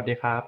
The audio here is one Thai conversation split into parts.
วัสดีครับ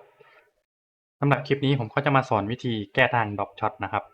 สำหรับคลิปนี้ผมก็จะมาสอนวิธีแก้ทางดรอปช็อตนะครับ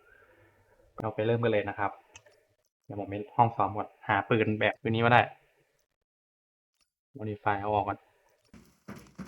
เราไปเริ่มกันเลยนะครับ เดี๋ยวผมเป็นห้องซ้อมก่อนหาปืนแบบปืนนี้มาได้ modify เอาออกก่อน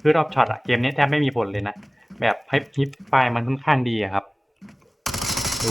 คือดรอปช็อตอะเกมนี้แทบไม่มีผลเลยนะ แบบให้ฮิปไฟมันค่อนข้างดีอะครับ ดู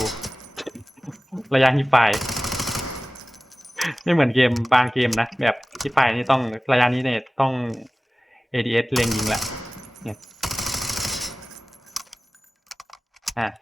ระยะฮิปไฟไม่เหมือนเกมบางเกมนะ แบบฮิปไฟนี่ต้องระยะนี้เนี่ยต้อง ADS เล็งยิงแหละเนี่ย อะ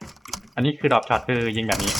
อันนี้คือดรอปช็อตคือยิงแบบนี้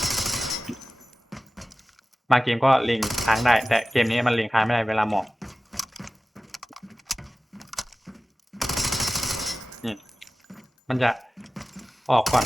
บางเกมก็เล็งค้างได้ แต่เกมนี้มันเล็งค้างไม่ได้เวลาหมอบนี่มันจะออกก่อน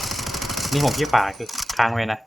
นี่ผมที่ฝาคือค้างไว้นะ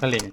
ก็เล็ง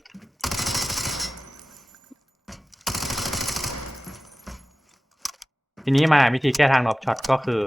ทีนี้มาวิธีแก้ทางดรอปช็อตก็คือ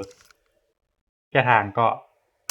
แก้ทางก็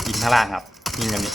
ยิงข้างล่างครับ ยิงแบบนี้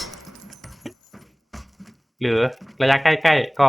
หรือระยะใกล้ๆก็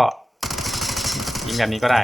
ยิงแบบนี้ก็ได้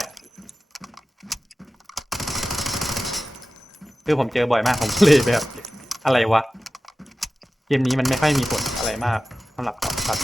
คือผมเจอบ่อยมากผมเลยแบบ อะไรวะ เกมนี้มันไม่ค่อยมีผลอะไรมากสำหรับดรอปช็อต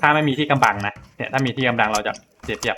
ถ้าไม่มีที่กำบังนะเนี่ยถ้ามีที่กำบังเราจะเสียเปรียบ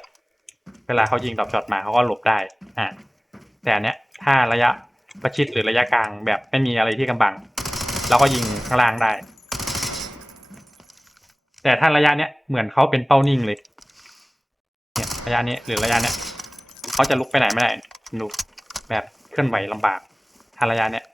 เวลาเขายิงดอปช็อตมาเขาก็หลบได้อ่าแต่อันเนี้ยถ้าระยะประชิดหรือระยะกลางแบบไม่มีอะไรที่กำบัง เราก็ยิงข้างล่างได้ แต่ถ้าระยะเนี้ยเหมือนเขาเป็นเป้านิ่งเลยเนี่ยระยะนี้หรือระยะเนี้ยเขาจะลุกไปไหนไม่ได้ดูแบบเคลื่อนไหวลำบากถ้าระยะเนี้ย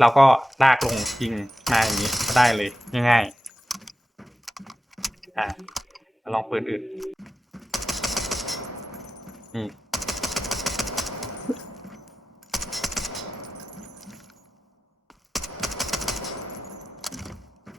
เราก็ลากลงยิงมาอย่างนี้ก็ได้เลยง่ายๆอ่าลองปืนอื่นนี่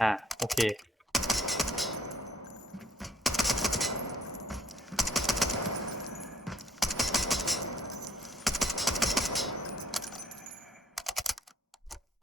อ่าโอเค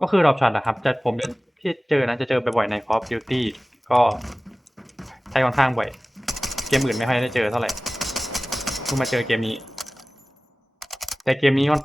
ก็คือดรอปช็อตนะครับ จะผมจะที่เจอนะจะเจอบ่อยๆใน Call of Duty ก็ใช้ค่อนข้างบ่อย เกมอื่นไม่ค่อยได้เจอเท่าไหร่เพิ่งมาเจอเกมนี้ แต่เกมนี้มัน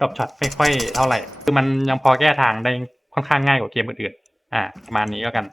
ดรอปช็อตไม่ค่อยเท่าไหร่ คือมันยังพอแก้ทางได้ค่อนข้างง่ายกว่าเกมอื่นๆ อ่าประมาณนี้แล้วกัน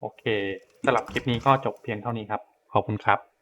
โอเคสำหรับคลิปนี้ก็จบเพียงเท่านี้ครับ ขอบคุณครับ